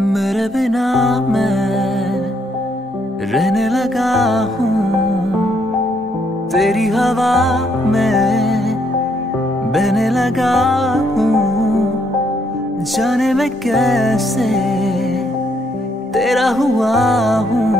मेरे बिना मैं रहने लगा हूँ। तेरी हवा में बहने लगा हूँ। जाने में कैसे तेरा हुआ हूँ।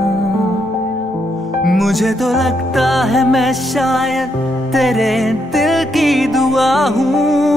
मुझे तो लगता है मैं शायद तेरे दिल की दुआ हूँ।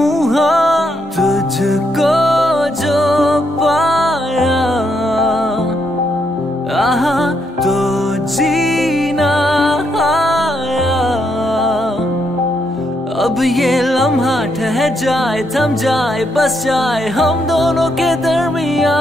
अब ये लम्हा ठहर जाए, थम जाए, बस जाए, हम दोनों के दरमिया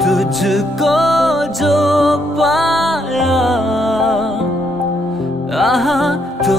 तुझको जो पाया। आहा तो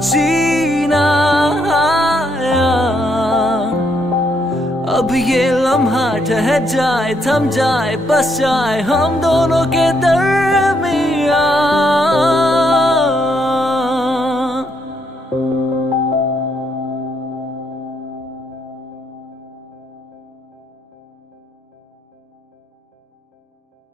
जीना आया। अब ये लम्हा ठहर जाए, थम जाए, बस जाए, हम दोनों के दरमिया